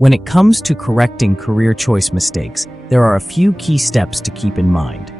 When it comes to correcting career choice mistakes, there are a few key steps to keep in mind.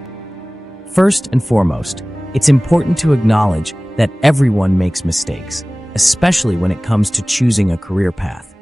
First and foremost, it's important to acknowledge that everyone makes mistakes, especially when it comes to choosing a career path.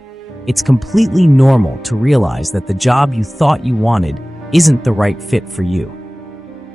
It's completely normal to realize that the job you thought you wanted isn't the right fit for you.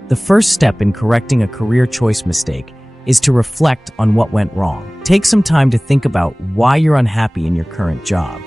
The first step in correcting a career choice mistake is to reflect on what went wrong. Take some time to think about why you're unhappy in your current job.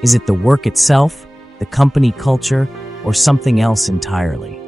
Is it the work itself, the company culture, or something else entirely?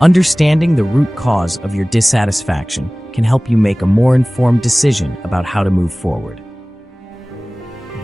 Understanding the root cause of your dissatisfaction can help you make a more informed decision about how to move forward.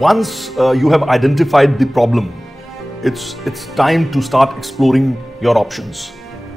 Once uh, you have identified the problem, it's, it's time to start exploring your options.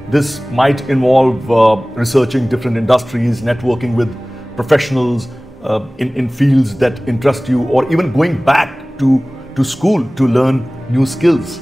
This might involve uh, researching different industries, networking with professionals uh, in, in fields that interest you, or even going back to to school to learn new skills.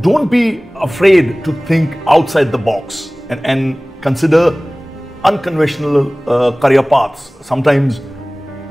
Don't be afraid to think outside the box and, and consider unconventional uh, career paths. Sometimes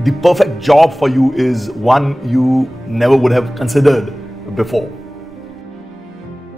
the perfect job for you is one you never would have considered before.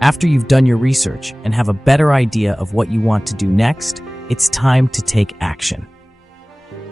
After you've done your research and have a better idea of what you want to do next, it's time to take action.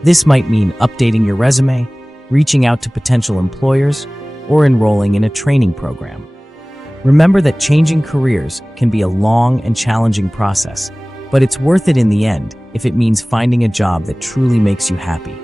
This might mean updating your resume, reaching out to potential employers, or enrolling in a training program. Remember that changing careers can be a long and challenging process, but it's worth it in the end if it means finding a job that truly makes you happy.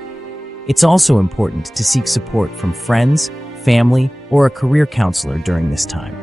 It's also important to seek support from friends, family, or a career counselor during this time.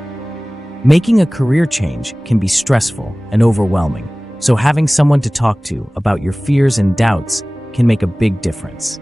Making a career change can be stressful and overwhelming, so having someone to talk to about your fears and doubts can make a big difference.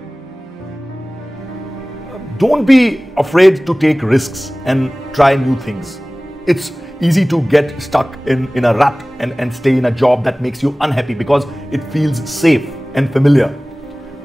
Don't be afraid to take risks and try new things. It's easy to get stuck in, in a rut and, and stay in a job that makes you unhappy because it feels safe and familiar.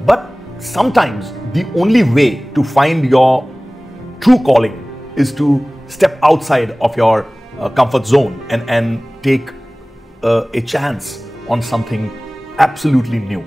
But sometimes the only way to find your true calling is to step outside of your uh, comfort zone and, and take uh, a chance on something absolutely new.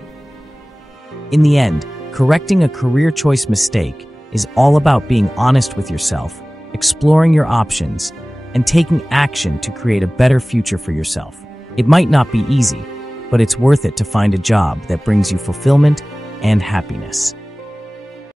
In the end, correcting a career choice mistake is all about being honest with yourself, exploring your options, and taking action to create a better future for yourself. It might not be easy, but it's worth it to find a job that brings you fulfillment and happiness.